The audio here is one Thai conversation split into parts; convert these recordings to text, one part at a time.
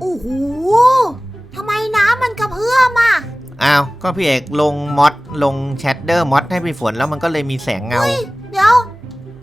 โอ้โหทำไมน้ำมันกระเพื่อมอะอ้าว ก็พี่เอกลงมอดลงแชดเดอร์มอดให้พี่ฝนแล้วมันก็เลยมีแสงเงา เฮ้ย เดี๋ยว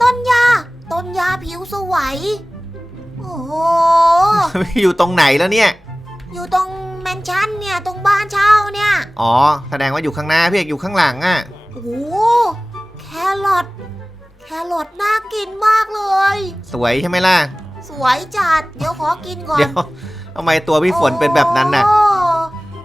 ต้นยา ต้นยาผิวสวย โอ้โห อยู่ตรงไหนแล้วเนี่ย อยู่ตรงแมนชั่นเนี่ยตรงบ้านเช่าเนี่ย อ๋อ แสดงว่าอยู่ข้างหน้าพี่เอกอยู่ข้างหลังอะ โอ้โหแครอทแครอทน่ากินมากเลย สวยใช่ไหมล่ะ สวยจัด เดี๋ยวขอกินก่อน เดี๋ยว ทำไมตัวพี่ฝนเป็นแบบนั้นน่ะ โอ้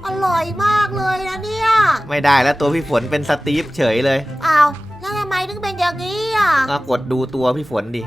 อร่อยมากเลยนะเนี่ยไม่ได้แล้วตัวพี่ฝนเป็นสตีฟเฉยเลยอ้าวแล้วทำไมถึงเป็นอย่างนี้อะก็กดดูตัวพี่ฝนดิ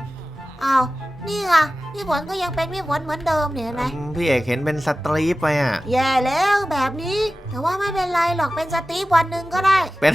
อ้าวนี่ไงพี่ฝนก็ยังเป็นพี่ฝนเหมือนเดิมเนี่ยเห็นไหมอืมพี่เอกเห็นเป็นสตรีฟไปอะ แย่แล้วแบบนี้ แต่ว่าไม่เป็นไรหรอกเป็นสตีฟวันหนึ่งก็ได้เป็น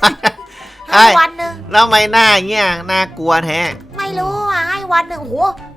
ให้ไอ้วันหนึ่งแล้วทำไมหน้าอย่างเงี้ยน่ากลัวแท้ไม่รู้อะให้วันหนึ่งโอ้โห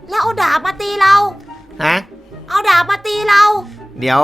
แล้วเอาดาบมาตีเรา ฮะ เอาดาบมาตีเรา เดี๋ยว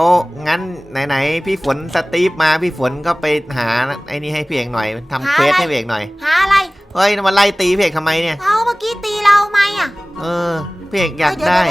งั้นไหนๆพี่ฝนสตีฟมาพี่ฝนก็ไปหาไอ้นี่ให้พี่เอกหน่อยทำเควสให้พี่เอกหน่อยหาอะไร เฮ้ยมาไล่ตีพี่เอกทำไมเนี่ย เอาเมื่อกี้ตีเราไหมอะเออพี่เอกอยากเดี๋ยวได้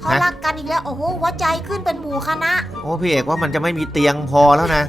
เขาฮะ รักกันอีกแล้ว โอ้โหหัวใจขึ้นเป็นหมู่คณะโอ้พี่เอกว่ามันจะไม่มีเตียงพอแล้วนะ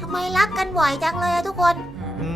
ทำไมรักกันบ่อยจังเลยอะทุกคน อื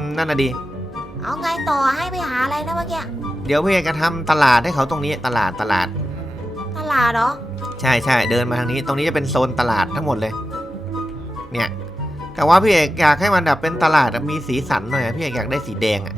มนั่นน่ะดิเอาไงต่อให้ไปหาอะไรนะเมื่อกี้ เดี๋ยวพี่เอกจะทำตลาดให้เขาตรงนี้ตลาดตลาด ตลาดเหรอ ใช่ใช่เดินมาทางนี้ ตรงนี้จะเป็นโซนตลาดทั้งหมดเลย เนี่ยแต่ว่าพี่เอกอยากให้มันแบบเป็นตลาดอะมีสีสันหน่อยอะพี่เอกอยากได้สีแดงอะ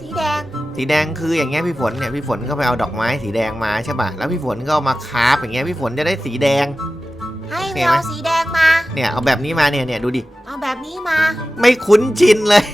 สีแดง สีแดงคืออย่างเงี้ยพี่ฝนเนี่ยพี่ฝนก็ไปเอาดอกไม้สีแดงมาใช่ป่ะแล้วพี่ฝนก็เอามาคราฟอย่างเงี้ยพี่ฝนจะได้สีแดง ให้โอเคไปไหม เอาสีแดงมา เนี่ยเอาแบบนี้มาเนี่ยเนี่ยดูดิเอาแบบนี้มาไม่คุ้นชินเลย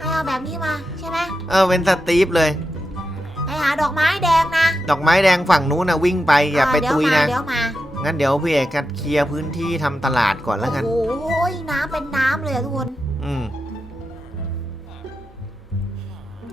ให้เอาแบบนี้มาใช่ไหมเออเป็นสตีฟเลยไป หาดอกไม้แดงนะดอกไม้แดงฝั่งนู้นนะวิ่งไปอย่าไปเดี๋วตุยมานะเดี๋ยวมางั้นเดี๋ยวพี่เอกจะเคลียร์พื้นที่ทำตลาดก่อนแล้วกันโอ้โหน้ำเป็นน้ำเลยอะทุกคนอืม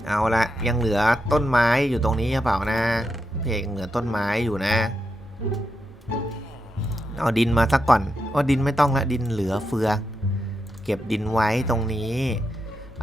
เอาละยังเหลือต้นไม้อยู่ตรงนี้หรือเปล่านะพี่เอกยังเหลือต้นไม้อยู่นะเอาดินมาสักก่อนเอาดินไม่ต้องละดินเหลือเฟือ เก็บดินไว้ตรงนี้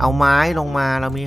เอาไม้ลงมาเรามี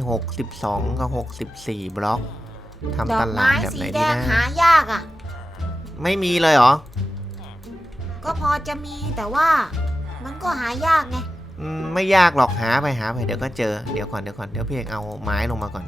62 กับ 64 บล็อกดอ ทำตกลาไม้ดแบบสีไหนแดดีงนะหายากอะ ไม่มีเลยเหรอก็พอจะมีแต่ว่า มันก็หายากไงอืมไม่ยากหรอกหาไปหาไปเดี๋ยวก็เจอเดี๋ยวก่อนเดี๋ยวก่อนเดี๋ยวพี่เอกเอาไม้ลงมาก่อน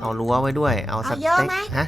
เอารั้วไว้ด้วย เอาสเอาเยอะเต็กไหมฮะ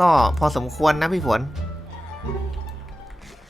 ก็พอสมควรนะพี่ฝน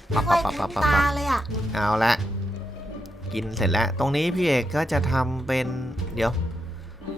ไม่ปับค่ปัอบยปับปับคุ้นปับตาปับเลยอะเอาละกินเสร็จแล้ว ตรงนี้พี่เอกก็จะทำเป็นเดี๋ยว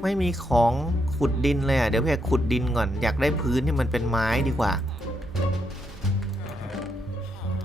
ไม่มีของขุดดินเลยอะ เดี๋ยวพี่เอกขุดดินก่อน อยากได้พื้นที่มันเป็นไม้ดีกว่า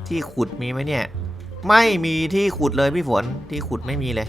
ที่ขุดมีไหมเนี่ย ไม่มีที่ขุดเลยพี่ฝน ที่ขุดไม่มีเลย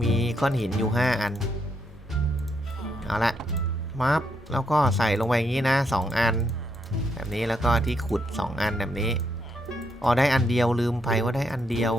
มีก้อนหินอยู่ห้าอัน เอาละมับแล้วก็ใส่ลงไปอย่างนี้นะสองอัน แบบนี้แล้วก็ที่ขุดสองอันแบบนี้ อ๋อได้อันเดียวลืมไปว่าได้อันเดียว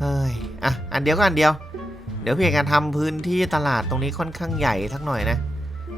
เฮ้ยอะอันเดียวก็อันเดียว เดี๋ยวพี่เอกจะทำพื้นที่ตลาดตรงนี้ค่อนข้างใหญ่สักหน่อยนะ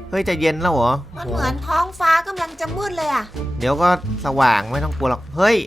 เฮ้ยจะเย็นแล้วเหรอมันโอ้เหโหมือนท้องฟ้ากำลังจะมืดเลยอะ เดี๋ยวก็สว่างไม่ต้องกลัวหรอก เฮ้ย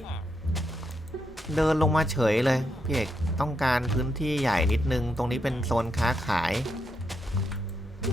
เดินลงมาเฉยเลยพี่เอกต้องการพื้นที่ใหญ่นิดนึง ตรงนี้เป็นโซนค้าขาย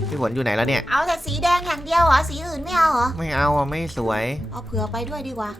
พี่ฝนอยู่ไหนแล้วเนี่ย เอาแต่สีแดงอย่างเดียวเหรอ สีอื่นไม่เอาเหรอ ไม่เอาอะไม่สวย เอาเผื่อไปด้วยดีกว่า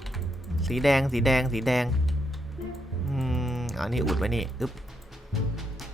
สีแดงสีแดงสีแดงอืม เอานี่อุดไว้นี่อึ๊บ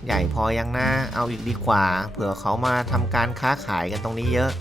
ใหญ่พอยังนะเอาอีกดีกว่า เผื่อเขามาทำการค้าขายกันตรงนี้เยอะ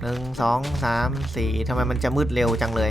หนึ่งสองสามสี่ทำไมมันจะมืดเร็วจังเลย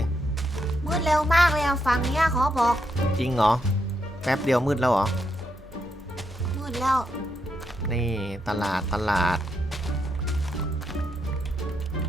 มืดเร็วมากเลยอะฝั่งเนี้ยขอบอก จริงเหรอ แป๊บเดียวมืดแล้วเหรอ มืดแล้ว นี่ตลาดตลาด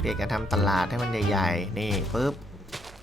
เด็กจะทำตลาดให้มันใหญ่ๆ นี่ปึ๊บ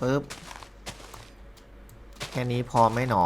ปึ๊บ แค่นี้พอไหมหนอ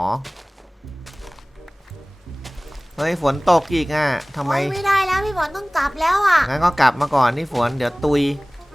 เฮ้ยฝนตกอีกอะทำไม โอ๊ยไม่ได้แล้วพี่ฝนต้องกลับแล้วอะ งั้นก็กลับมาก่อนนี่ฝนเดี๋ยวตุย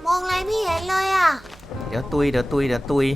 มองอะไรไม่เห็นเลยอะ เดี๋ยวตุยเดี๋ยวตุยเดี๋ยวตุย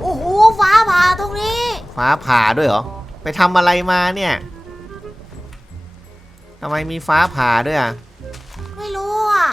โอ้โหฟ้าผ่าตรงนี้ ฟ้าผ่าด้วยเหรอ ไปทำอะไรมาเนี่ยทำไมมีฟ้าผ่าด้วยอะ ไม่รู้อะ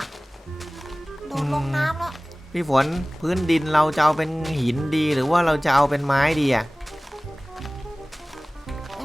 โดดลงอืมน้ำแล้วพี่ฝนพื้นดินเราจะเอาเป็นหินดีหรือว่าเราจะเอาเป็นไม้ดีอะ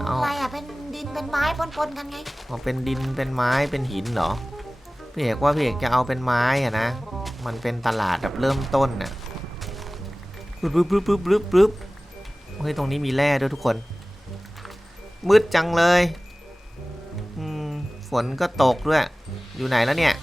เป็นเอาอะไรอะเป็นดินเป็นไม้ปนๆกันไงเอาเป็นดินเป็นไม้เป็นหินเหรอพี่พี่เอกว่าพี่เอกจะเอาเป็นไม้อะนะ มันเป็นตลาดแบบเริ่มต้นน่ะปึ๊บปึ๊บปึ๊บปึ๊บปึ๊บปึ๊บเฮ้ยตรงนี้มีแร่ด้วยทุกคน มืดจังเลย อืมฝนก็ตกด้วย อยู่ไหนแล้วเนี่ย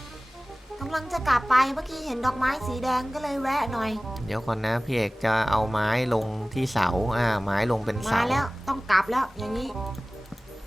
กำลังจะกลับไปเมื่อกี้เห็นดอกไม้สีแดงก็เลยแวะหน่อย เดี๋ยวก่อนนะพี่เอกจะเอาไม้ลงที่เสาอ่าไม้ลงเป็นมาเสาแล้วต้องกลับแล้วอย่างนี้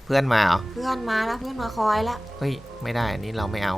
เพื่อนมาเหรอเพื่อนมาแล้วเพื่อนมาคอยแล้วเฮ้ยไม่ได้อันนี้เราไม่เอา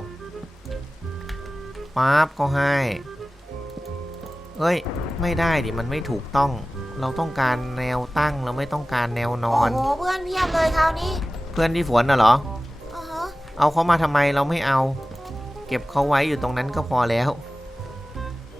ปั๊บก็ให้เฮ้ย ไม่ได้ดิมันไม่ถูกต้อง เราต้องการแนวตั้งเราไม่ต้องการแนวนอโอ้นโหเพื่อนเพียบเลยคราวนี้เพื่อนที่ฝนน่ะเหรออ่าฮะเอาเขามาทำไมเราไม่เอา เก็บเขาไว้อยู่ตรงนั้นก็พอแล้ว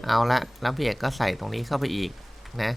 เอาละแล้วพี่เอกก็ใส่ตรงนี้เข้าไปอีกนะ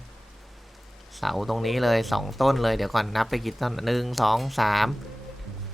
เสาตรงนี้เลยสองต้นเลยเดี๋ยวก่อนนับไปกี่ต้นหนึ่งสองสาม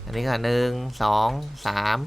อันนี้ก็หนึ่งสองสาม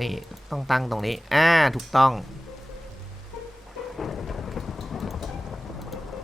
นี่ต้องตั้งตรงนี้ อ่าถูกต้อง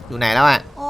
อยู่ไหนแล้วอะโอ้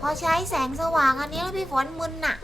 พอใช้แสงสว่างอันนี้แล้วพี่ฝนมึนน่ะ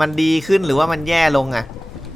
มันดีขึ้นหรือว่ามันแย่ลงอะ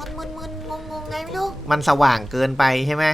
มันมึนมึนงงงๆไงไม่รู้มันสว่างเกินไปใช่ไหม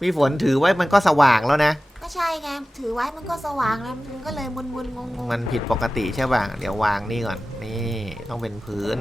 พี่ฝนถือไว้มันก็สว่างแล้วนะ ก็ใช่ไงถือไว้มันก็สว่างแล้วมันก็เลยมึนมึนงงงมันผิดปกติใช่ป่ะเดี๋ยววางนี่ก่อน นี่ต้องเป็นพื้น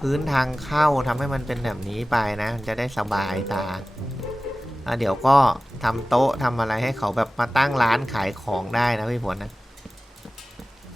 พื้นทางเข้าทำให้มันเป็นแบบนี้ไปนะมันจะได้สบายตาแล้วเดี๋ยวก็ทำโต๊ะทำอะไรให้เขาแบบมาตั้งร้านขายของได้นะพี่ฝนนะ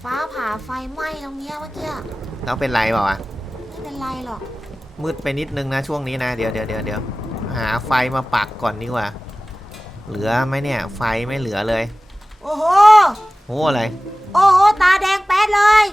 ฟ้าผ่าไฟไหม้ตรงเนี้ยเมื่อกี้แล้วเป็นไรเปล่าวะไม่เป็นไรหรอก มืดไปนิดนึงนะช่วงนี้นะ เดี๋ยวเดี๋ยวเดี๋ยวเดี๋ยวหาไฟมาปักก่อนดีกว่า เหลือไหมเนี่ย ไฟไม่เหลือเลยโอ้โห โอ้อะไร โอ้โห ตาแดงแป๊ดเลย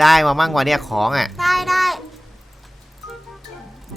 ได้มามั่งวะเนี่ยของอะ ได้ได้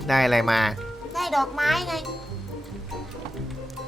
ได้อะไรมา ได้ดอกไม้ไง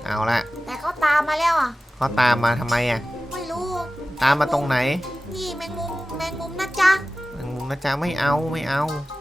เอาละแต่เขาตามมาแล้วอะ เขาตามมาทำไมอะ ไม่รู้ ตามมาตรงไหน นี่แมงมุมแมงมุมนะจ๊ะแมงมุมนะจ๊ะไม่เอาไม่เอานี่ตุย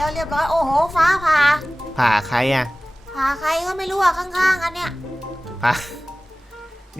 แล้วเรียบร้อยโอ้โหฟ้าผ่าผ่าใครอะผ่าใครก็ไม่รู้อะข้างๆอันเนี้ยผ่า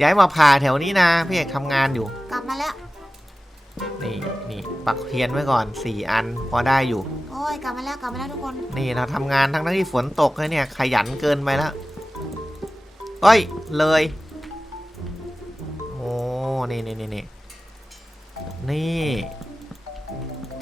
ย้ายมาผ่าแถวนี้นะพี่เอกทำงานอยู่ กลับมาแล้ว นี่นี่ปักเทียนไว้ก่อนสี่อันพอได้อยู่ โอ้ยกลับมาแล้วกลับมาแล้วทุกคนนี่เราทำงานทั้งทั้งที่ฝนตกเลยเนี่ย ขยันเกินไปแล้วเฮ้ยเลยโอ้นี่นี่นี่นี่นี่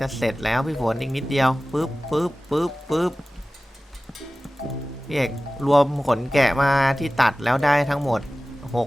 จะเสร็จแล้วพี่ฝนอีกนิดเดียวปึ๊บปึ๊บปึ๊บปึ๊บพี่เอกรวมขนแกะมาที่ตัดแล้วได้ทั้งหมด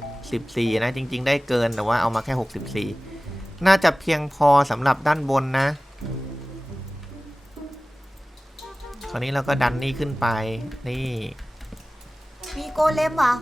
64 นะ จริง ๆ ได้เกินแต่ว่าเอามาแค่ 64 น่าจะเพียงพอสำหรับด้านบนนะ คราวนี้เราก็ดันนี่ขึ้นไปนี่มีโกเลมเหรอ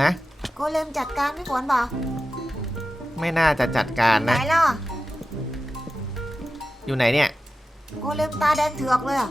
ฮะโกเลมจัดการพี่ฝนเปล่าไม่น่าจะจัดการไหนนะแล้วอะ อยู่ไหนเนี่ย โกเลมตาแดงเถือกเลยอะ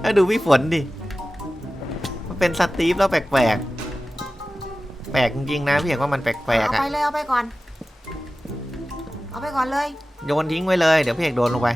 แล้วดูพี่ฝนดิ มันเป็นสตีฟแล้วแปลกๆแปลกจริงๆนะพี่เอกว่ามันแปลกเอาๆอะไปเลยเอาไปก่อน เอาไปก่อนเลยโยนทิ้งไว้เลย เดี๋ยวพี่เอกโดนลงไป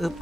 อึ๊บ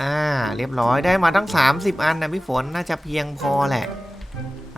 อ่า เรียบร้อยได้มาตั้ง 30 อันนะพี่ฝนน่าจะเพียงพอแหละ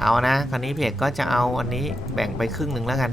เอานะ คราวนี้พี่เอกก็จะเอาอันนี้แบ่งไปครึ่งหนึ่งแล้วกัน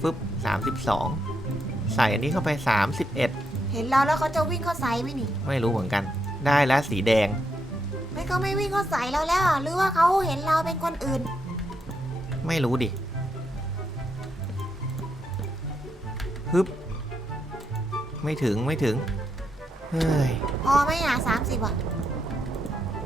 ฟึบ32 ใส่อันนี้เข้าไป 31 เห็นเราแล้วเขาจะวิ่งเข้าใส่ไหมนี่ ไม่รู้เหมือนกัน ได้แล้วสีแดง ไม่ก็ไม่วิ่งเข้าใส่เราแล้วอะหรือว่าเขาเห็นเราเป็นคนอื่น ไม่รู้ดิ ฮึบ ไม่ถึงไม่ถึง เฮ้ย พอไหมอะสามสิบอะ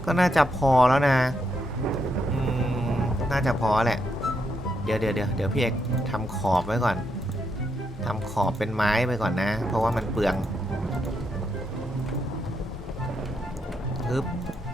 ก็น่าจะพอแล้วนะ อืม น่าจะพอแหละ เดี๋ยวเดี๋ยวเดี๋ยวเดี๋ยวพี่เอกทำขอบไว้ก่อน ทำขอบเป็นไม้ไปก่อนนะ เพราะว่ามันเปลืองฮึบ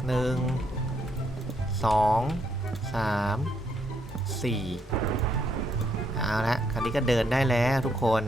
หนึ่งสองสามสี่เอาละคราวนี้ก็เดินได้แล้วทุกคน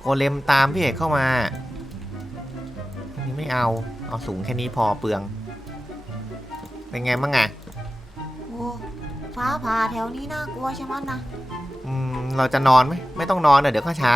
โกเลมตามพี่เอกเข้ามาอันนี้ไม่เอา เอาสูงแค่นี้พอเปลือง เป็นไงบ้างอะโอ้ฟ้าผ่าแถวนี้น่ากลัวใช่ไหมนะ เราจะนอนไหมไม่ต้องนอนเดี๋ยวก็เช้า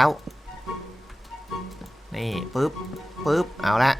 นี่ปึ๊บปึ๊บเอาละ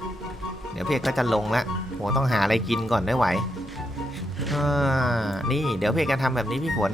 เดี๋ยวพี่เอกก็จะลงละโหต้องหาอะไรกินก่อนไม่ไหวอ่านี่เดี๋ยวพี่เอกจะทำแบบนี้พี่ฝน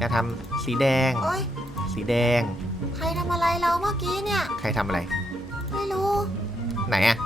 จะทำสีแดง โอ้ยสีแดง ใครทำอะไรเราเมื่อกี้เนี่ย ใครทำอะไร ไม่รู้ไหนอะ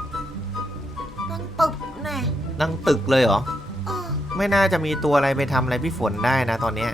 นั่งตึกแน่นั่งตึกเลยเหรอ เออ ไม่น่าจะมีตัวอะไรไปทำอะไรพี่ฝนได้นะตอนเนี้ย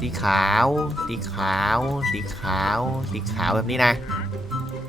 สีขาว สีขาว สีขาว สีขาวแบบนี้นะ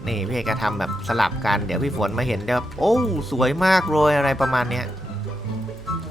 นี่พี่เอกจะทำแบบสลับกัน เดี๋ยวพี่ฝนมาเห็นเดี๋ยวโอ้สวยมากเลยอะไรประมาณเนี้ย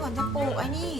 ก่อนจะปลูกไอ้นี่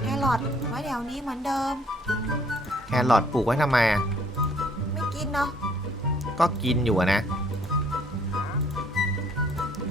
แครอทไว้แถวนี้เหมือนเดิม แครอทปลูกไว้ทำไมอะไม่กินเนาะก็กินอยู่อะนะ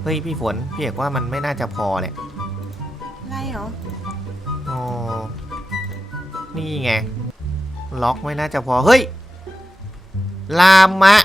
เฮ้ยพี่ฝนพี่เอกว่ามันไม่น่าจะพอเลยอะไรเหรออ๋อ นี่ไง ล็อกไม่น่าจะพอ เฮ้ยลามะ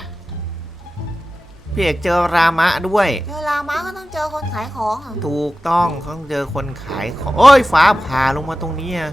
พี่เอกเจอรามะด้วย เจอลามาก็ต้องเจอคนขายของเหรอถูกต้องเขาต้องเจอคนขายของโอ้ยฟ้าผ่าลงมาตรงนี้อะ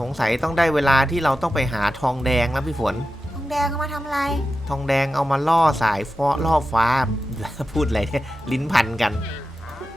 สงสัยต้องได้เวลาที่เราต้องไปหาทองแดงแล้วพี่ฝน ทองแดงเอามาทำอะไร ทองแดงเอามาล่อสายฟ้าล่อฟ้า พูดอะไรเนี่ยลิ้นพันกัน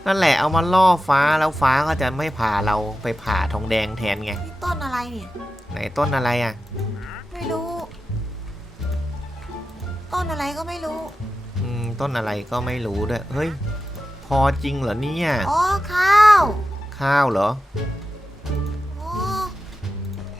นั่นแหละเอามาล่อฟ้าแล้วฟ้าก็จะไม่ผ่าเราไปผ่าทองแดงแทนไง นี่ต้นอะไรเนี่ย ไหนต้นอะไรอะ ไม่รู้ ต้นอะไรก็ไม่รู้ อืมต้นอะไรก็ไม่รู้ด้วย เฮ้ย พอจริงเหรอเนี่ยอ๋อข้าวข้าวเหรอ อ๋อ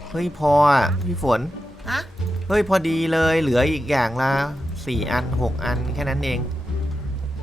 เฮ้ยพออะพี่ฝน ฮะเฮ้ยพอดีเลยเหลืออีกอย่างละสี่อันหกอันแค่นั้นเอง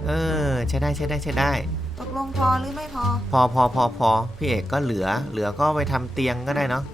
เออ ใช้ได้ใช้ได้ใช้ได้ ตกลงพอหรือไม่พอ พอพอพอพอพี่เอกก็เหลือ เหลือก็ไปทำเตียงก็ได้เนาะ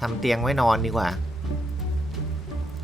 ทำเตียงไว้นอนดีกว่า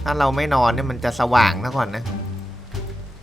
ถ้าเราไม่นอนเนี่ยมันจะสว่างนะก่อนนะ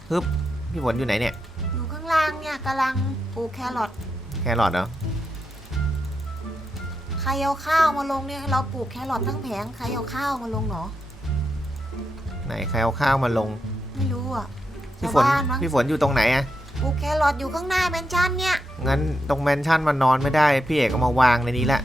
ฮึบพี่ฝนอยู่ไหนเนี่ย อยู่ข้างล่างเนี่ยกำลังปลูกแครอทแครอทเหรอใครเอาข้าวมาลงเนี่ยเราปลูกแครอททั้งแผงใครเอาข้าวมาลงเหรอไหนใครเอาข้าวมาลง ไม่รู้อะพี่ชาวฝนบ้านมั้งพี่ฝนอยู่ตรงไหนอะ ปลูกแครอทอยู่ข้างหน้าเบนชันเนี่ย งั้นตรงแมนชั่นมันนอนไม่ได้ พี่เอกเอามาวางในนี้แหละ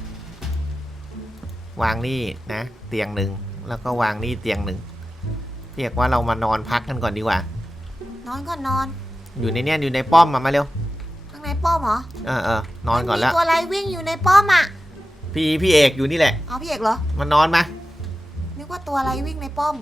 วางนี่นะ เตียงหนึ่งแล้วก็วางนี่เตียงหนึ่งพี่เอกว่าเรามานอนพักกันก่อนดีกว่า นอนก็นอน อยู่ในเนี้ยอยู่ในป้อมมามาเร็วข้างในป้อมเหรอเออเออนอนก่อนมัแล้วมีตัวอะไรวิ่งอยู่ในป้อมอะ พี่พี่เอกอยู่นี่แหละเอาพี่เอกเหรอมานอนมานึกว่าตัวอะไรวิ่งในป้อม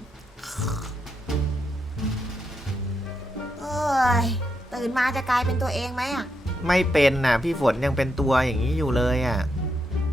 เอ้ย ตื่นมาจะกลายเป็นตัวเองไหมอะไม่เป็นน่ะ พี่ฝนยังเป็นตัวอย่างนี้อยู่เลยอะ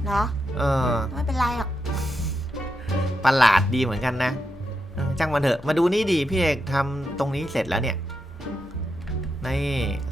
เหรอ เออ ไม่เป็นไรหรอก ประหลาดดีเหมือนกันนะเออจ้างมันเถอะ มาดูนี่ดีพี่เอกทำตรงนี้เสร็จแล้วเนี่ย ใน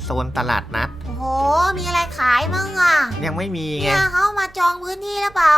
โซนตลาดนัด โอ้โห มีอะไรขายมั่งอะ ยังไม่มีไง เนี่ยเขามาจองพื้นที่แล้วเปล่า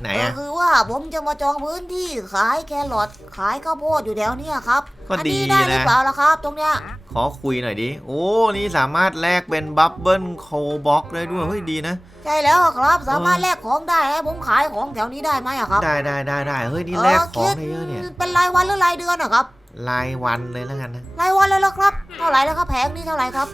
ไหนก็อะคือว่าผมจะมาจองพื้นที่ขายแครอทขายข้าวโพดอยู่แถวเนี้ยครับก็อัดีนี้ได้หรือนะ เปล่าล่ะครับ ตรงเนี้ยขอคุยหน่อยดิ โอ้ นี่สามารถแลกเป็นบับเบิลโคบ็อกได้ด้วย เฮ้ยดีนะ ใช่แล้วครับ สามารถแลกของได้ให้ผมขายของแถวนี้ได้ไหมอะครับได้ได้ได้ได้เฮ้ยนี่แลกของได้เยอะเนี่ย เป็นรายวันหรือรายเดือนอะครับรายวันเลยแล้วกันนะ รายวันเลยเหรอครับ เท่าไหร่แล้วครับแผงนี้เท่าไหร่ครับ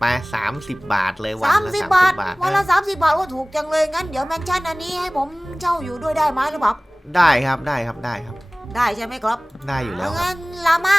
ไปสามสิบบาทเลยวันสามละสิบสามบาสิทบบาท วันละสามสิบบาทก็ถูกจังเลยงั้นเดี๋ยวแมนชั่นอันนี้ให้ผม เช่าอยู่ด้วยได้ไหมหรือเปล่าได้ครับได้ครับได้ครับ ได้ใช่ไหมครับได้อยู่แล้วครับงั้นลาม่า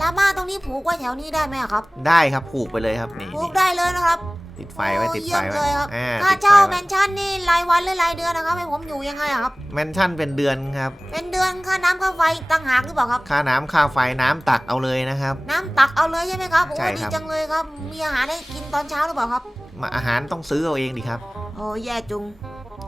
ลาม่าตรงนี้ผูกไว้แถวนี้ได้ไหมอะครับ ได้ครับผูกไปเลยครับนี่ผูกนี่ได้เลยนะครับ ติดไฟไว้โอ้ติดเยี่ไฟยมไว้เลยครับอ่าค่าติดไฟเช่าแมไว้นชั่นนี่รายวันหรือรายเดือนนะครับให้ผมอยู่ยังไงอะครับแมนชั่นเป็นเดือนครับ เป็นเดือนค่าน้ำค่าไฟต่างหากหรือเปล่าครับค่าน้ำค่าไฟน้ำตักเอาเลยนะครับ น้ำตักเอาเลยใช่ไหมครับโอ้ใช่ดีครับจังเลยครับมีอาหารให้กินตอนเช้าหรือเปล่าครับมาอาหารต้องซื้อเอาเองดิครับโอ้แย่จุง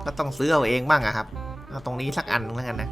ก็ต้องซื้อเอาเองบ้างอะครับเอาตรงนี้สักอันแล้วกันนะ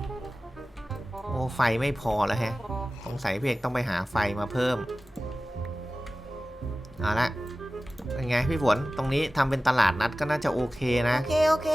โอ้ไฟไม่พอแล้วแฮะสงสัยพี่เอกต้องไปหาไฟมาเพิ่มเอาละเป็นไงพี่ฝนตรงนี้ทำเป็นตลาดนัดก็น่าจะโอเคนะ โอเคโอเค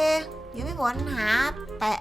เดี๋ยวพี่ฝนหาแปะ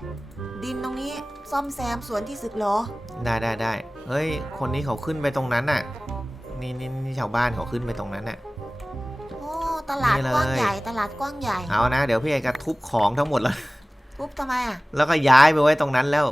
ดินตรงนี้ซ่อมแซมสวนที่สึกเหรอ ได้ได้ได้เฮ้ย คนนี้เขาขึ้นไปตรงนั้นน่ะ นี่นี่นี่ชาวบ้านเขาขึ้นไปตรงนั้นน่ะโอ้ ตลาดนี่เลย กว้างใหญ่ตลาดกว้างใหญ่เอานะ เดี๋ยวพี่เอกจะทุบของทั้งหมดแล้ว ทุบทำไมอะแล้วก็ย้ายไปไว้ตรงนั้นแล้ว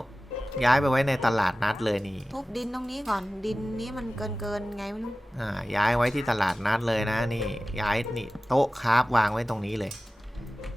ย้ายไปไว้ในตลาดนัดเลยนี่ ทุบดินตรงนี้ก่อนดินนี้มันเกินเกินไงไม่รู้อ่าย้ายไว้ที่ตลาดนัดเลยนะนี่ ย้ายนี่โต๊ะคราฟวางไว้ตรงนี้เลย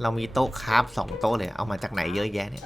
เรามีโต๊ะคราฟสองโต๊ะเลย เอามาจากไหนเยอะแยะเนี่ย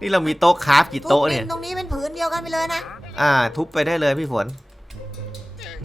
นี่เรามีโต๊ะคราฟกี่ทุบโต๊ะดิเนี่ย นตรงนี้เป็นผืนเดียวกันไปเลยนะอ่า ทุบไปได้เลยพี่ฝน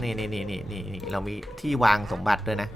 นี่นี่นี่นี่นี่นี่เรามีที่วางสมบัติด้วยนะ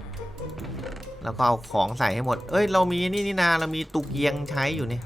แล้วก็เอาของใส่ให้หมด เอ้ย เรามีนี่นี่นาเรามีตุกเยียงใช้อยู่นี่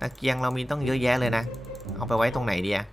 ตตะเกียงเรามีต้องเยอะแยะเลยนะ เอาไปไว้ตรงไหนดีอะ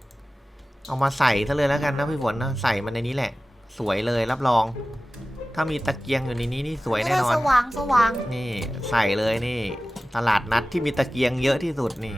เอามาใส่ซะเลยแล้วกันนะพี่ฝนนะใส่มันในนี้แหละ สวยเลยรับรอง ถ้ามีตะเกียงอยู่ในนี้นี่สวยจะแน่ได้นอน สว่างสว่าง นี่ใส่เลยนี่ ตลาดนัดที่มีตะเกียงเยอะที่สุดนี่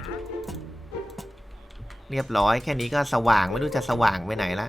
เรียบร้อยแค่นี้ก็สว่างไม่รู้จะสว่างไปไหนละ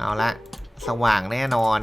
เอาละสว่างแน่นอน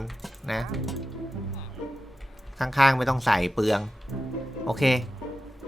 นะ ข้างๆไม่ต้องใส่เปลือง โอเค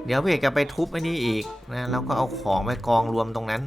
เดี๋ยวพี่เอกจะไปทุบไอ้นี่อีกนะแล้วก็เอาของไปกองรวมตรงนั้น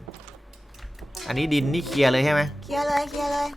อันนี้ดินนี่เคลียร์เลยใช่ไหมเคลียร์เลยเคลียร์เลย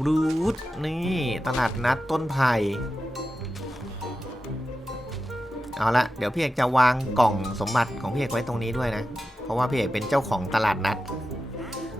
บรูดนี่ตลาดนัดต้นไผ่เอาละเดี๋ยวพี่เอกจะวางกล่องสมบัติของพี่เอกไว้ตรงนี้ด้วยนะ เพราะว่าพี่เอกเป็นเจ้าของตลาดนัด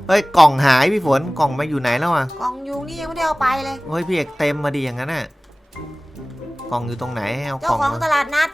เฮ้ยกล่องหายพี่ฝนกล่องมาอยู่ไหนแล้วอะกล่องยุงนี่ยังไม่ได้เอาไปเลย เฮ้ยพี่เอกเต็มมาดีอย่างนั้นน่ะกล่องอยู่ตรงไหนเอาเจ้ากล่องของมาตลาดนัด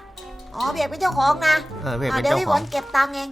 อ๋อเบียกเป็นเจ้าของนะเออพี่เอกอะเป็นเดี๋ยวเจ้าพี่ขฝองนเก็บตังค์เอง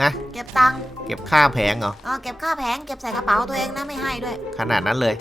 ฮะเก็บตังค์เก็บค่าแผงเหรออ๋อเก็บค่าแผงเก็บใส่กระเป๋าตัวเองนะไม่ให้ด้วย ขนาดนั้นเลย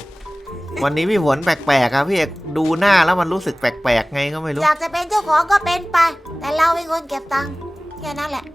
วันนี้พี่ฝนแปลกๆอะพี่เอกดูหน้าแล้วมันรู้สึกแปลกๆไงก็ไม่รู้อยากจะเป็นเจ้าของก็เป็นไป แต่เราเป็นคนเก็บตังค์แค่นั้นแหละ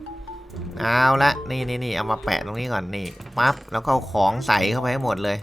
เอาละนี่นี่นี่เอามาแปะตรงนี้ก่อนนี่ปั๊บแล้วก็เอาของใส่เข้าไปให้หมดเลย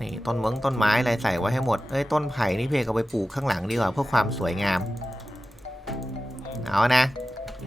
นี่ต้นเมืองต้นไม้อะไรใส่ไว้ให้หมดเอ้ยต้นไผ่นี่เพกเอาไปปลูกข้างหลังดีกว่าเพื่อความสวยงามเอานะ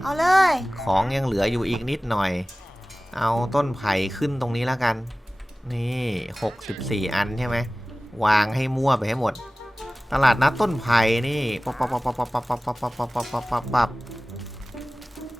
เอาเลย ของยังเหลืออยู่อีกนิดหน่อย เอาต้นไผ่ขึ้นตรงนี้แล้วกัน นี่64อันใช่ไหมวางให้มั่วไปให้หมด ตลาดนัดต้นไผ่นี่ปั๊บปั๊บปั๊บปั๊บปั๊บปั๊บปั๊บปั๊บปั๊บปั๊บปั๊บปั๊บ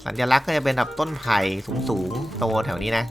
สัญลักษณ์ก็จะเป็นแบบต้นไผ่สูงๆโตแถวนี้นะ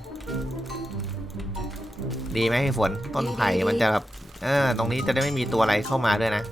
ดีไหมพี่ฝนต้นไผ่มันจะแบบเออตรงนี้จะได้ไม่มีตัวอะไรเข้ามาด้วยนะ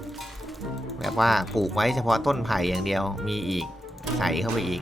แบบว่าปลูกไว้เฉพาะต้นไผ่อย่างเดียวมีอีกใส่เข้าไปอีก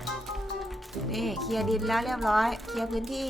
นี่เคลียร์ดินแล้วเรียบร้อย เคลียร์พื้นที่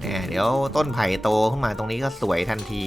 เนี่ยเดี๋ยวต้นไผ่โตขึ้นมาตรงนี้ก็สวยทันที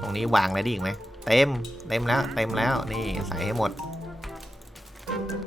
ตรงนี้วางอะไรได้อีกไหมเต็มเต็มแล้วเต็มแล้วนี่ใส่ให้หมด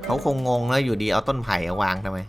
เขาคงงงแล้วอยู่ดีเอาต้นไผ่เอาวางทำไม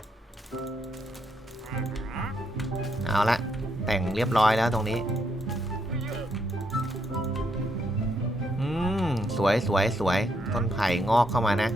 เอาละ แต่งเรียบร้อยแล้วตรงนี้ อืม สวยสวยสวย ต้นไผ่งอกเข้ามานะ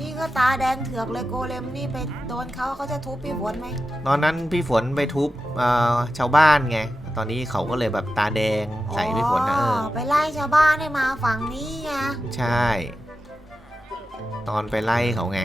นี่ก็ตาแดงเถือกเลยโกเลมนี่ไปโดนเขาเขาจะทุบพี่ฝนไหม ตอนนั้นพี่ฝนไปทุบเอ่อชาวบ้านไง ตอนนี้เขาก็เลยแบบตาแดงใส่พี่ฝนนะเออ ไปไล่ชาวบ้านให้มาฝั่งนี้ไง ใช่ ตอนไปไล่เขาไง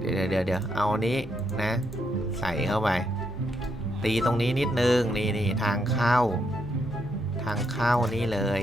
เดี๋ยวเดี๋ยวเดี๋ยวเอานี้นะ ใส่เข้าไป ตีตรงนี้นิดนึงนี่นี่ทางเข้า ทางเข้านี่เลย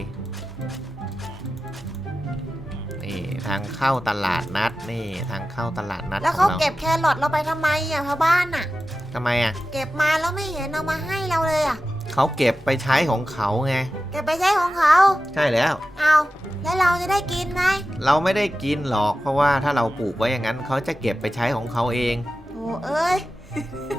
นี่ทางเข้าตลาดนัดนี่ทางเข้าตลาดนัดแล้วขเขาองเราเก็บแครอทเราไปทำไมอะชาวบ้านน่ะ ทำไมอะเก็บมาแล้วไม่เห็นเอามาให้เราเลยอะเขาเก็บไปใช้ของเขาไง เก็บไปใช้ของเขาใช่แล้ว เอาแล้วเราจะได้กินไหมเราไม่ได้กินหรอก เพราะว่าถ้าเราปลูกไว้อย่างนั้นเขาจะเก็บไปใช้ของเขาเองโอ้เอ้ย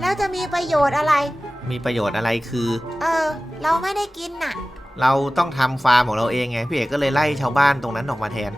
แล้วจะมีประโยชน์อะไร มีประโยชน์อะไรคือ เออ เราไม่ได้กินน่ะ เราต้องทำฟาร์มของเราเองไงพี่เอกก็เลยไล่ชาวบ้านตรงนั้นออกมาแทน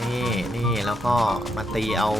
นี่นี่แล้วก็มาตีเอา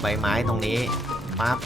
ใบไม้ตรงนี้ปั๊บ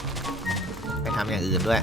ไปทำอย่างอื่นด้วย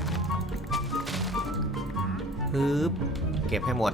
ฮึบเก็บให้หมด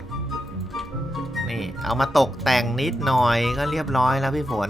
นี่เอามาตกแต่งนิดหน่อยก็เรียบร้อยแล้วพี่ฝน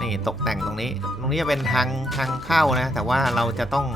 นี่ตกแต่งตรงนี้ ตรงนี้จะเป็นทางทางเข้านะ แต่ว่าเราจะต้อง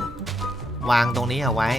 วางตรงนี้เอาไว้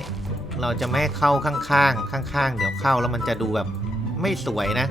เราจะไม่เข้าข้างๆ ข้างๆ เดี๋ยวเข้าแล้วมันจะดูแบบไม่สวยนะ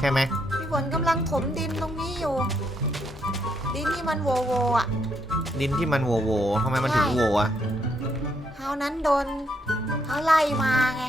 ใช่ไหมพี่ฝนกำลังถมดินตรงนี้อยู่ ดินที่มันโวโวอะ ดินที่มันโวโวทำไมมันถึงโวอะคราวนั้นโดน เขาไล่มาไง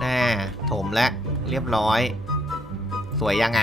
แน่ถมแล้วเรียบร้อย สวยยังไง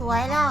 สวยแล้ว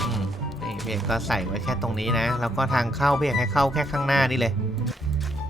อืมนี่เพียงก็ใส่ไว้แค่ตรงนี้นะ แล้วก็ทางเข้าเพียงให้เข้าแค่ข้างหน้านี่เลย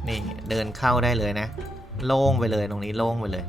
นี่เดินเข้าได้เลยนะ โล่งไปเลยตรงนี้โล่งไปเลย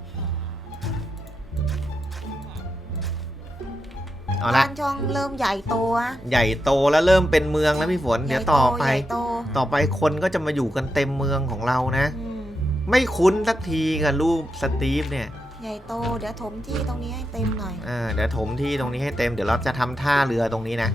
เอาละบ้านช่องเริ่มใหญ่โตอะใหญ่โตแล้วเริ่มเป็นเมืองแล้วพี่ฝน เดี๋ยวต่อไป ใหญ่โตต่อไปคนก็จะมาอยู่กันเต็มเมืองของเรานะ อืมไม่คุ้นสักทีกับรูปสตีฟเนี่ยใหญ่โต เดี๋ยวถมที่ตรงนี้ให้เต็มหน่อย อ่าเดี๋ยวถมที่ตรงนี้ให้เต็มเดี๋ยวเราจะทำท่าเรือตรงนี้นะ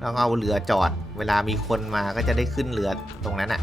แล้วก็เอาเรือจอด เวลามีคนมาก็จะได้ขึ้นเรือตรงนั้นอะ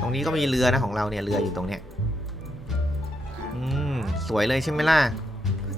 ตรงนี้ก็มีเรือนะของเราเนี่ยเรืออยู่ตรงเนี้ยอืมสวยเลยใช่ไหมล่ะ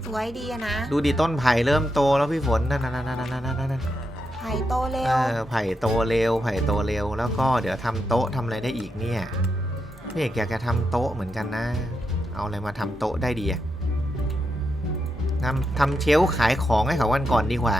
สวยดีอะนะดูดิต้นไผ่เริ่มโตแล้วพี่ฝนนั่นนั่นนั่นนั่นนั่นนั่นนั่นไผ่โตเร็เอวอไผ่โตเร็วไผ่โตเร็ว แล้วก็เดี๋ยวทำโต๊ะทำอะไรได้อีกเนี่ยพี่เอกอยากจะทำโต๊ะเหมือนกันนะ เอาอะไรมาทำโต๊ะได้ดีอะทำทำเชลฟ์ขายของให้เขาวันก่อนดีกว่า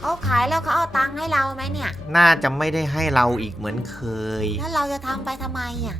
เขาขายแล้วเขาเอาตังค์ให้เราไหมเนี่ย น่าจะไม่ได้ให้เราอีกเหมือนเคย แล้วเราจะทำไปทำไมอะ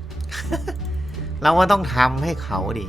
เราว่าต้องทำให้เขาดิ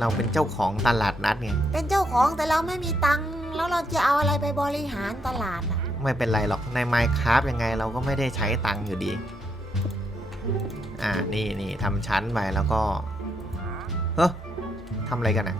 เราเป็นเจ้าของตลาดนัดไงเป็นเจ้าของแต่เราไม่มีตังค์แล้วเราจะเอาอะไรไปบริหารตลาดอะไม่เป็นไรหรอกใน Minecraft ยังไงเราก็ไม่ได้ใช้ตังค์อยู่ดี อ่านี่นี่ทำชั้นไปแล้วก็เฮ้ยทำอะไรกันอะ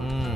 อืม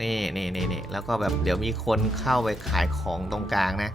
นี่นี่นี่นี่แล้วก็แบบเดี๋ยวมีคนเข้าไปขายของตรงกลางนะ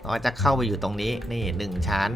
เราจะเข้าไปอยู่ตรงนี้นี่หนึ่งชั้น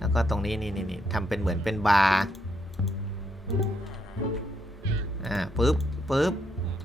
แล้วก็ตรงนี้นี่นี่นี่ทำเป็นเหมือนเป็นบาร์อ่าปึ๊บปึ๊บ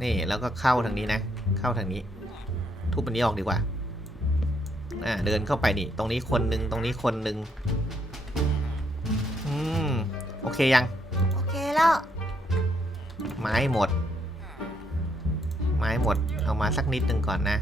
นี่แล้วก็เข้าทางนี้นะ เข้าทางนี้ ทุบอันนี้ออกดีกว่าอ่าเดินเข้าไปนี่ ตรงนี้คนหนึ่งตรงนี้คนหนึ่งอืมโอเคยัง โอเคแล้ว ไม้หมด ไม้หมด เอามาสักนิดหนึ่งก่อนนะ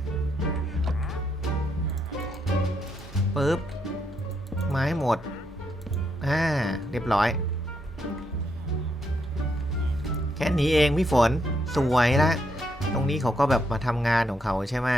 ปึ๊บไม้หมด อ่า เรียบร้อย แค่นี้เองพี่ฝนสวยละ ตรงนี้เขาก็แบบมาทำงานของเขาใช่ไหม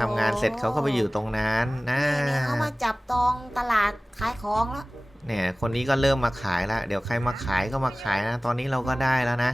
ทำงานเสร็จเขาก็ไปอยู่ตรงนั้นนะนี่เขามาจับตองตลาดขายของแล้วเนี่ยคนนี้ก็เริ่มมาขายแล้วเดี๋ยวใครมาขายก็มาขายนะ ตอนนี้เราก็ได้แล้วนะ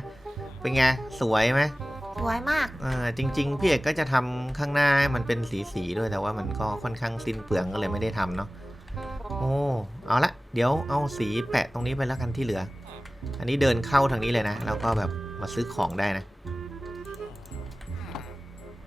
เป็นไง สวยไหมสวยมากเออจริง ๆ พี่เอกก็จะทำข้างหน้าให้มันเป็นสีสีๆด้วยแต่ว่ามันก็ค่อนข้างสิ้นเปลืองก็เลยไม่ได้ทำเนาะ โอ้เอาละเดี๋ยวเอาสีแปะตรงนี้ไปแล้วกันที่เหลือ อันนี้เดินเข้าทางนี้เลยนะแล้วก็แบบมาซื้อของได้นะ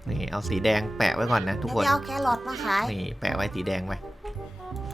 นี่เอาสีแดงแปะไว้ก่อนนะ ทุกคนเดี๋ยวเอาแครอทมาขายนี่แปะไว้สีแดงไว้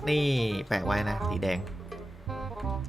นี่แปะไว้นะสีแดง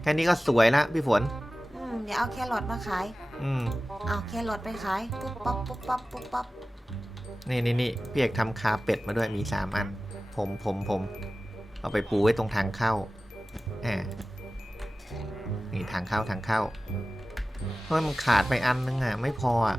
แค่นี้ก็สวยละพี่ฝนอืมเดี๋ยวเอาแครอทมาขาย อืมเอาแครอทไปขายปุ๊บปั๊บปุ๊บปั๊บปุ๊บปั๊บนี่นี่นี่พี่เอกทำคาเป็ดมาด้วยมีสามอัน ผมผมผม เอาไปปูไว้ตรงทางเข้าอ่านี่ทางเข้าทางเข้าเฮ้ยมันขาดไปอันนึงอะ ไม่พออะ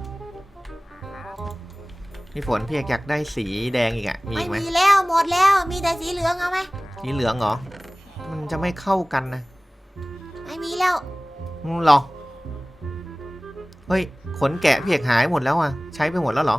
พี่ฝนพี่เอกอยากได้สีแดงอีกอะ มีไม่อีกไหมมีแล้วหมดแล้วมีแต่สีเหลืองเอาไหมสีเหลืองเหรอ มันจะไม่เข้ากันนะไม่มีแล้วอืมเหรอ เฮ้ย ขนแกะพี่เอกหายหมดแล้วอะ ใช้ไปหมดแล้วเหรอ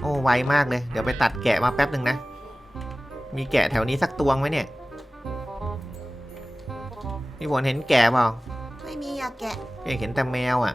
โอ้ไวมากเลย เดี๋ยวไปตัดแกะมาแป๊บหนึ่งนะ มีแกะแถวนี้สักตัวไหมเนี่ยพี่ฝนเห็นแกะเปล่าไม่มีอะแกะพี่เอกเห็นแต่แมวอะ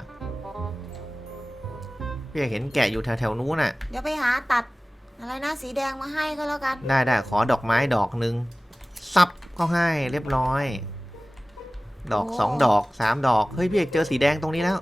พี่เอกเห็นแกะอยู่แถวแถวๆนู้นน่ะ เดี๋ยวไปหาตัด อะไรนะสีแดงมาให้ก็แล้วกัน ได้ได้ขอดอกไม้ดอกหนึ่งซับก็ให้เรียบร้อย ดอกโอ้ สองดอกสามดอกเฮ้ยพี่เอกเจอสีแดงตรงนี้แล้ว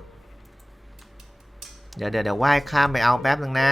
เดี๋ยวเดี๋ยวเดี๋ยวว่ายข้ามไปเอาแป๊บหนึ่งนะ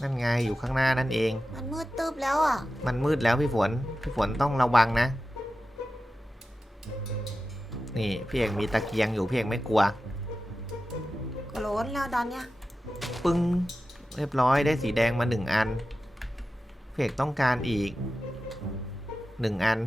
นั่นไงอยู่ข้างหน้านั่นเอง มันมืดตึบแล้วอะ มันมืดแล้วพี่ฝน พี่ฝนต้องระวังนะ นี่พี่เอกมีตะเกียงอยู่พี่เอกไม่กลัวโกรนแล้วตอนเนี้ย ปึ้งเรียบร้อยได้สีแดงมาหนึ่งอันพี่เอกต้องการอีกหนึ่งอัน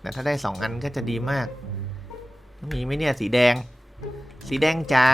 แต่ถ้าได้สองอันก็จะดีมาก มีไหมเนี่ยสีแดง สีแดงจ๋า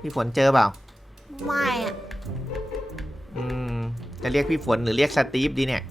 พี่ฝนเจอเปล่า ไม่อะอืม จะเรียกพี่ฝนหรือเรียกสตีฟดีเนี่ย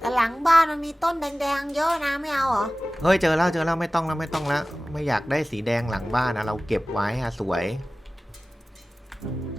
แต่หลังบ้านมันมีต้นแดงๆเยอะนะไม่เอาเหรอ เฮ้ยเจอแล้วเจอแล้วไม่ต้องแล้วไม่ต้องแล้ว ไม่อยากได้สีแดงหลังบ้านนะเราเก็บไว้อะสวย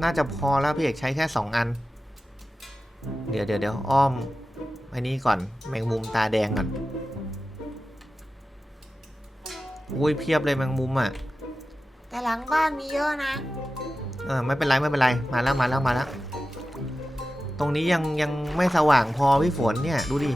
น่าจะพอแล้วพี่เอกใช้แค่สองอัน เดี๋ยวเดี๋ยวเดี๋ยวอ้อมอันนี้ก่อนแมงมุมตาแดงก่อนอุ้ยเพียบเลยแมงมุมอะ แต่หลังบ้านมีเยอะนะ เออไม่เป็นไรไม่เป็นไรมาแล้วมาแล้วมาแล้ว ตรงนี้ยังยังไม่สว่างพอพี่ฝนเนี่ยดูดิ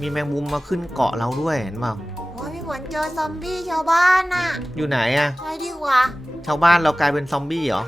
มีแมงมุมมาขึ้นเกาะเราด้วยเห็นเปล่าโอ้ยพี่ฝนเจอซอมบี้ชาวบ้านน่ะอยู่ไหนอะใช่ดีกว่า ชาวบ้านเรากลายเป็นซอมบี้เหรอ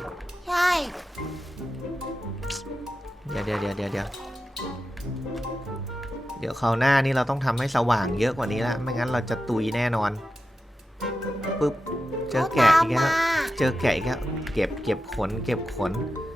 ใช่ เดี๋ยวเดี๋ยวเดี๋ยวเดี๋ยวเดี๋ยวเดี๋ยวคราวหน้านี่เราต้องทำให้สว่างเยอะกว่านี้ละไม่งั้นเราจะตุยแน่นอนปึ๊บเจอเขาแกะตามอีกแล้วมาเจอแกะอีกแล้วเก็บเก็บขนเก็บขนเ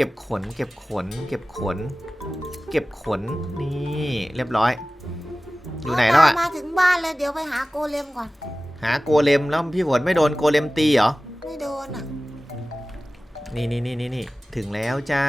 ก็บขน เก็บขน เก็บขน เก็บขน นี่เรียบร้อย อยู่ไหนแล้วอะเขาตามมาถึงบ้านเลยเดี๋ยวไปหาโกเลมก่อน หาโกเลมแล้วพี่ฝนไม่โดนโกเลมตีเหรอ ไม่โดนอะ นี่นี่นี่นี่นี่ถึงแล้วจ้า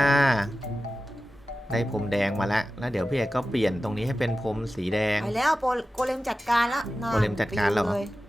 ได้พรมแดงมาแล้วแล้วเดี๋ยวพี่เอกก็เปลี่ยนตรงนี้ให้เป็นพรมสีแดง ไปแล้วโปรโกเลมจัดการแล้วน่าโกเลมจัดการแล้วเหรอไปดูย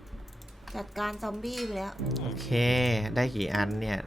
จัดการซอมบี้ไปแล้ว โอเค ได้กี่อันเนี่ย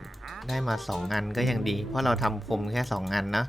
ได้มา 2 อันก็ยังดี เพราะเราทำพรมแค่ 2 อันนะ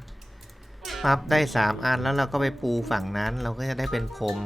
ปั๊บได้ 3 อันแล้วเราก็ไปปูฝั่งนั้น เราก็จะได้เป็นพรม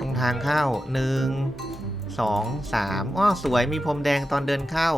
ตรงทางเข้า 1 2 3อ้อสวยมีพรมแดงตอนเดินเข้า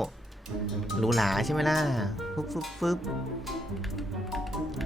หรูหราใช่ไหมล่ะฟึบฟึบฟึบ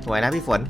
สวยแล้วพี่ฝน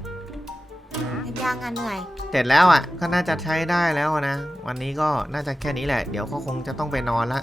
เป็นยางานเหนื่อย เสร็จแล้วอะ ก็น่าจะใช้ได้แล้วนะ วันนี้ก็น่าจะแค่นี้แหละ เดี๋ยวก็คงจะต้องไปนอนละ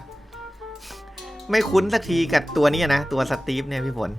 ไม่คุ้นสักทีกับตัวนี้นะ ตัวสตีฟเนี่ยพี่ฝน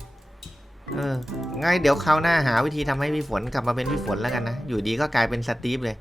เออง่ายเดี๋ยวคราวหน้าหาวิธีทำให้พี่ฝนกลับมาเป็นพี่ฝนแล้วกันนะ อยู่ดีก็กลายเป็นสตีฟเลย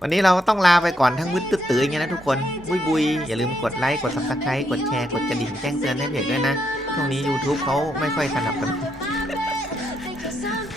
วันนี้เราต้องลาไปก่อนทั้งมืดตื้อๆอย่างเงี้ยนะทุกคน บุยบุยอย่าลืมกดไลค์ กดซับสไครต์กดแชร์ กดกระดิ่งแจ้งเตือนให้เพจด้วยนะ ช่วงนี้ YouTube เขาไม่ค่อยสนับสนุน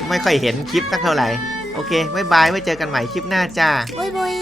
ไม่ค่อยเห็นคลิปสักเท่าไหร่ โอเค บ๊ายบาย ไว้เจอกันใหม่คลิปหน้าจ้า บุยบุย